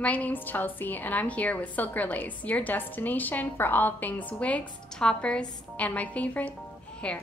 My name's Chelsea and I'm here with Silk or Lace, your destination for all things wigs, toppers, and my favorite, hair.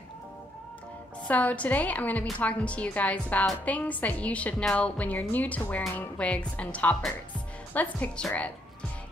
So today I'm going to be talking to you guys about things that you should know when you're new to wearing wigs and toppers. Let's picture it.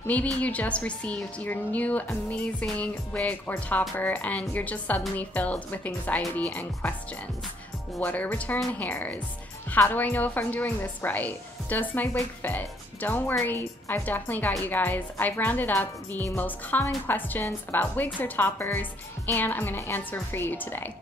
Maybe you just received your new amazing wig or topper and you're just suddenly filled with anxiety and questions. What are return hairs? How do I know if I'm doing this right? Does my wig fit? Don't worry, I've definitely got you guys. I've rounded up the most common questions about wigs or toppers and I'm gonna answer them for you today.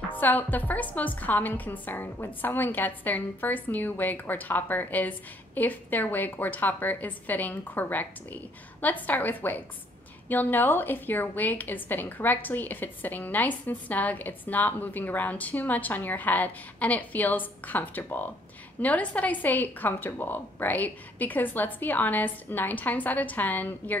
So the first most common concern when someone gets their first new wig or topper is if their wig or topper is fitting correctly. Let's start with wigs. You'll know if your wig is fitting correctly, if it's sitting nice and snug, it's not moving around too much on your head, and it feels comfortable. Notice that I say comfortable, right? Because let's be honest, nine times out of 10, you're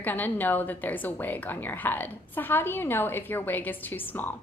gonna know that there's a wig on your head. So how do you know if your wig is too small?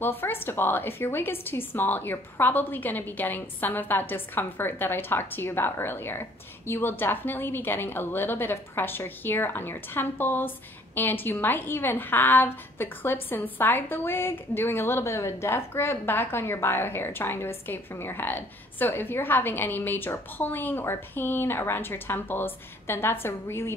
Well, first of all, if your wig is too small, you're probably gonna be getting some of that discomfort that I talked to you about earlier. You will definitely be getting a little bit of pressure here on your temples and you might even have the clips inside the wig doing a little bit of a death grip back on your bio hair trying to escape from your head. So if you're having any major pulling or pain around your temples, then that's a really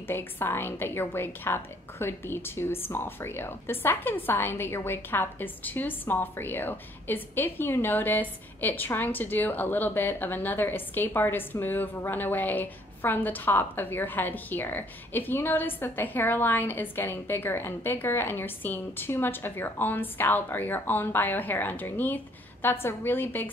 big sign that your wig cap could be too small for you. The second sign that your wig cap is too small for you is if you notice it trying to do a little bit of another escape artist move, run away, from the top of your head here. If you notice that the hairline is getting bigger and bigger and you're seeing too much of your own scalp or your own bio hair underneath, that's a really big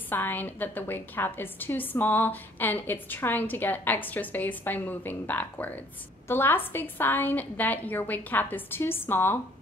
sign that the wig cap is too small and it's trying to get extra space by moving backwards. The last big sign that your wig cap is too small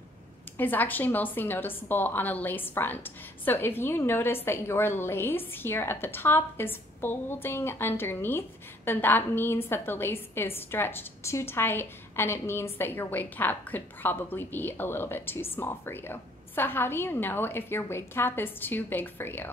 is actually mostly noticeable on a lace front. So if you notice that your lace here at the top is folding underneath, then that means that the lace is stretched too tight and it means that your wig cap could probably be a little bit too small for you. So how do you know if your wig cap is too big for you?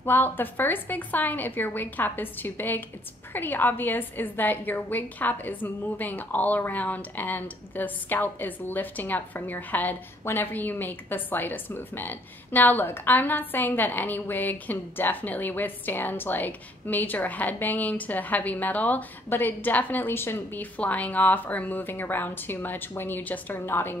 Well, the first big sign if your wig cap is too big, it's pretty obvious, is that your wig cap is moving all around and the scalp is lifting up from your head whenever you make the slightest movement. Now look, I'm not saying that any wig can definitely withstand like major head banging to heavy metal, but it definitely shouldn't be flying off or moving around too much when you just are nodding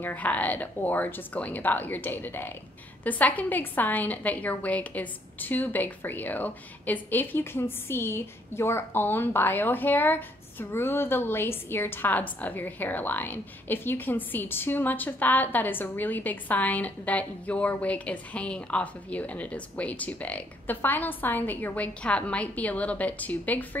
your head or just going about your day to day. The second big sign that your wig is too big for you is if you can see your own bio hair through the lace ear tabs of your hairline. If you can see too much of that, that is a really big sign that your wig is hanging off of you and it is way too big. The final sign that your wig cap might be a little bit too big for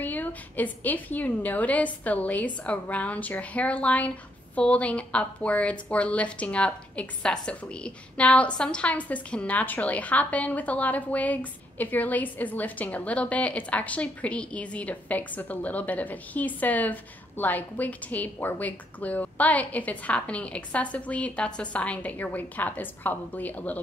you is if you notice the lace around your hairline folding upwards or lifting up excessively. Now, sometimes this can naturally happen with a lot of wigs. If your lace is lifting a little bit, it's actually pretty easy to fix with a little bit of adhesive like wig tape or wig glue. But if it's happening excessively, that's a sign that your wig cap is probably a little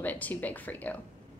bit too big for you.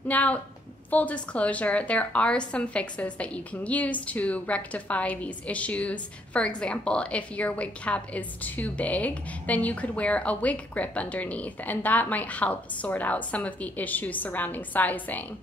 Now, full disclosure, there are some fixes that you can use to rectify these issues. For example, if your wig cap is too big, then you could wear a wig grip underneath, and that might help sort out some of the issues surrounding sizing.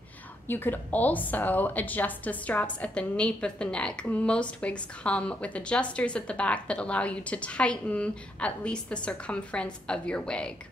You could also adjust the straps at the nape of the neck. Most wigs come with adjusters at the back that allow you to tighten at least the circumference of your wig.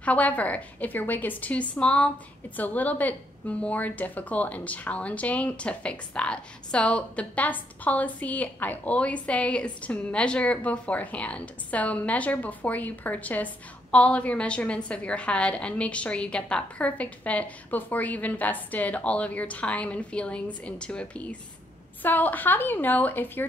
However, if your wig is too small, it's a little bit more difficult and challenging to fix that. So the best policy I always say is to measure beforehand. So measure before you purchase all of your measurements of your head and make sure you get that perfect fit before you've invested all of your time and feelings into a piece. So how do you know if your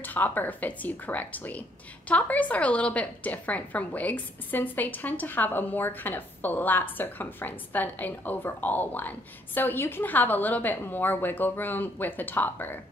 topper fits you correctly? Toppers are a little bit different from wigs since they tend to have a more kind of flat circumference than an overall one. So you can have a little bit more wiggle room with a topper.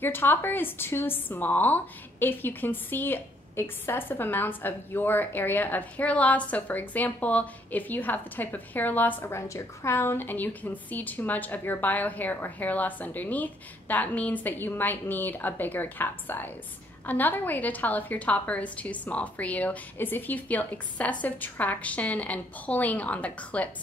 Your topper is too small if you can see excessive amounts of your area of hair loss. So for example, if you have the type of hair loss around your crown and you can see too much of your bio hair or hair loss underneath, that means that you might need a bigger cap size. Another way to tell if your topper is too small for you is if you feel excessive traction and pulling on the clips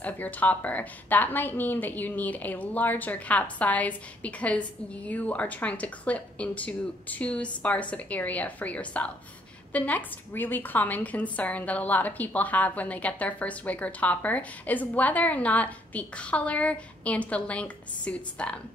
of your topper. That might mean that you need a larger cap size because you are trying to clip into too sparse of area for yourself. The next really common concern that a lot of people have when they get their first wig or topper is whether or not the color and the length suits them.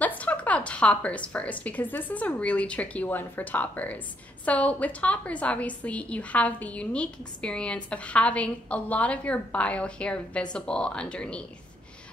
Let's talk about toppers first because this is a really tricky one for toppers. So with toppers, obviously you have the unique experience of having a lot of your bio hair visible underneath.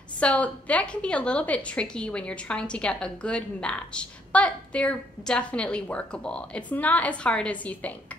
So that can be a little bit tricky when you're trying to get a good match, but they're definitely workable. It's not as hard as you think.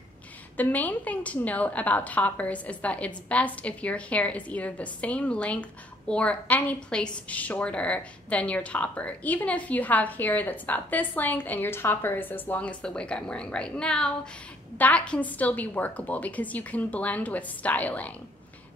The main thing to note about toppers is that it's best if your hair is either the same length or any place shorter than your topper. Even if you have hair that's about this length and your topper is as long as the wig I'm wearing right now, that can still be workable because you can blend with styling.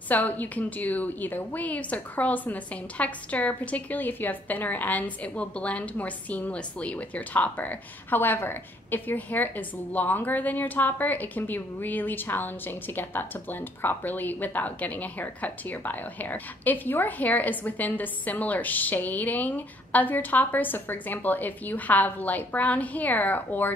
So you can do either waves or curls in the same texture, particularly if you have thinner ends, it will blend more seamlessly with your topper. However, if your hair is longer than your topper, it can be really challenging to get that to blend properly without getting a haircut to your bio hair. If your hair is within the similar shading of your topper, so for example, if you have light brown hair or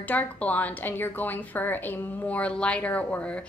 dark blonde and you're going for a more lighter or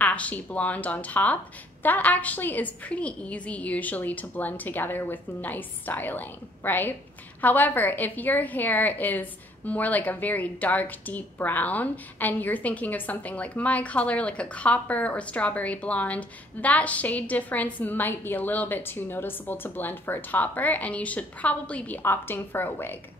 ashy blonde on top, that actually is pretty easy usually to blend together with nice styling, right? However, if your hair is more like a very dark, deep brown, and you're thinking of something like my color, like a copper or strawberry blonde, that shade difference might be a little bit too noticeable to blend for a topper, and you should probably be opting for a wig.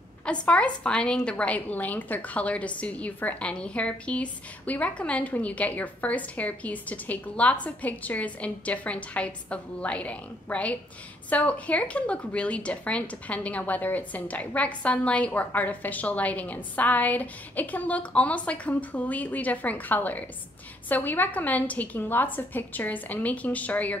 As far as finding the right length or color to suit you for any hairpiece, we recommend when you get your first hairpiece to take lots of pictures in different types of lighting, right? So hair can look really different depending on whether it's in direct sunlight or artificial lighting inside. It can look almost like completely different colors. So we recommend taking lots of pictures and making sure you're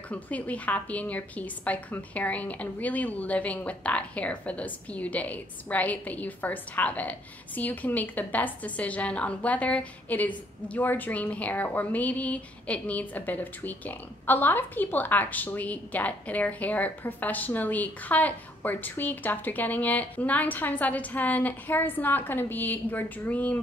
completely happy in your piece by comparing and really living with that hair for those few days, right, that you first have it. So you can make the best decision on whether it is your dream hair or maybe it needs a bit of tweaking. A lot of people actually get their hair professionally cut or tweaked after getting it. Nine times out of 10, hair is not gonna be your dream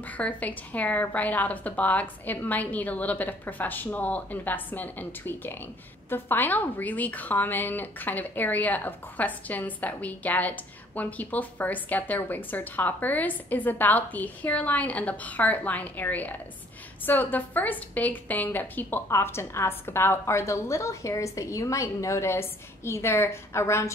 perfect hair right out of the box. It might need a little bit of professional investment and tweaking. The final really common kind of area of questions that we get when people first get their wigs or toppers is about the hairline and the part line areas. So the first big thing that people often ask about are the little hairs that you might notice either around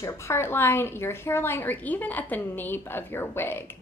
your part line, your hairline, or even at the nape of your wig.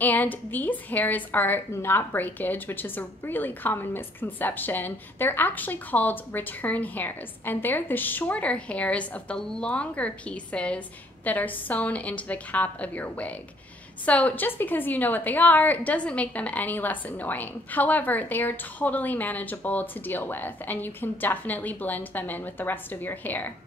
And these hairs are not breakage, which is a really common misconception. They're actually called return hairs, and they're the shorter hairs of the longer pieces that are sewn into the cap of your wig. So just because you know what they are doesn't make them any less annoying. However, they are totally manageable to deal with and you can definitely blend them in with the rest of your hair.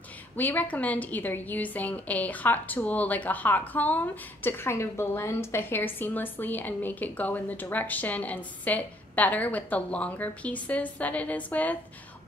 We recommend either using a hot tool like a hot comb to kind of blend the hair seamlessly and make it go in the direction and sit better with the longer pieces that it is with,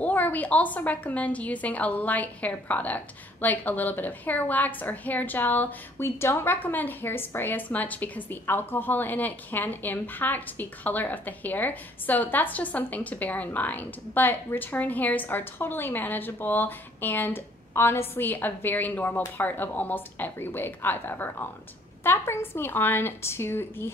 or we also recommend using a light hair product, like a little bit of hair wax or hair gel. We don't recommend hairspray as much because the alcohol in it can impact the color of the hair. So that's just something to bear in mind. But return hairs are totally manageable and honestly a very normal part of almost every wig I've ever owned. That brings me on to the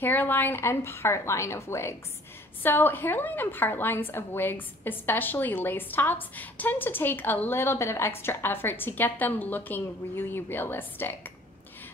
hairline and part line of wigs. So hairline and part lines of wigs, especially lace tops, tend to take a little bit of extra effort to get them looking really realistic.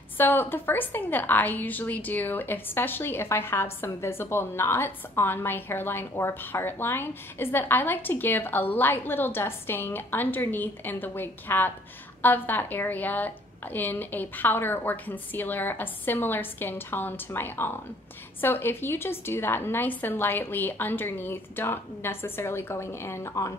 So the first thing that I usually do, especially if I have some visible knots on my hairline or part line, is that I like to give a light little dusting underneath in the wig cap of that area in a powder or concealer a similar skin tone to my own. So if you just do that nice and lightly underneath, don't necessarily going in on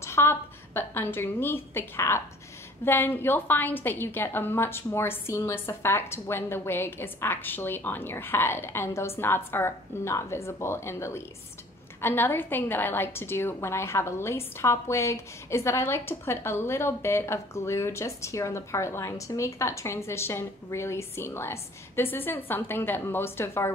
top, but underneath the cap, then you'll find that you get a much more seamless effect when the wig is actually on your head and those knots are not visible in the least. Another thing that I like to do when I have a lace top wig is that I like to put a little bit of glue just here on the part line to make that transition really seamless. This isn't something that most of our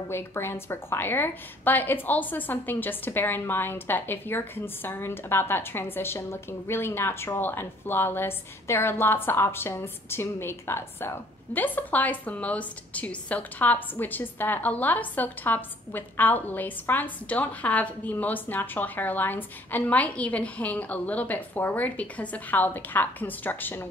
wig brands require, but it's also something just to bear in mind that if you're concerned about that transition looking really natural and flawless, there are lots of options to make that so. This applies the most to silk tops, which is that a lot of silk tops without lace fronts don't have the most natural hairlines and might even hang a little bit forward because of how the cap construction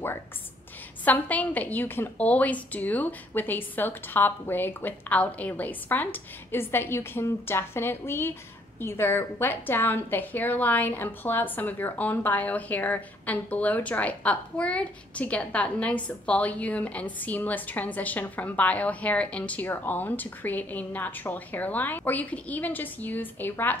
works. Something that you can always do with a silk top wig without a lace front is that you can definitely either wet down the hairline and pull out some of your own bio hair and blow dry upward to get that nice volume and seamless transition from bio hair into your own to create a natural hairline. Or you could even just use a rat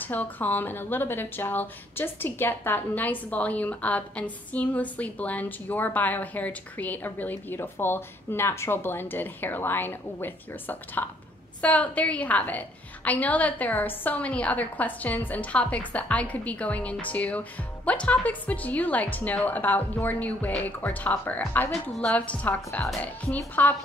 tail comb and a little bit of gel just to get that nice volume up and seamlessly blend your bio hair to create a really beautiful natural blended hairline with your silk top. So there you have it. I know that there are so many other questions and topics that I could be going into. What topics would you like to know about your new wig or topper? I would love to talk about it. Can you pop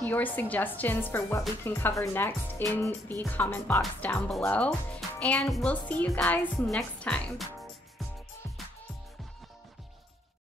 your suggestions for what we can cover next in the comment box down below? And we'll see you guys next time.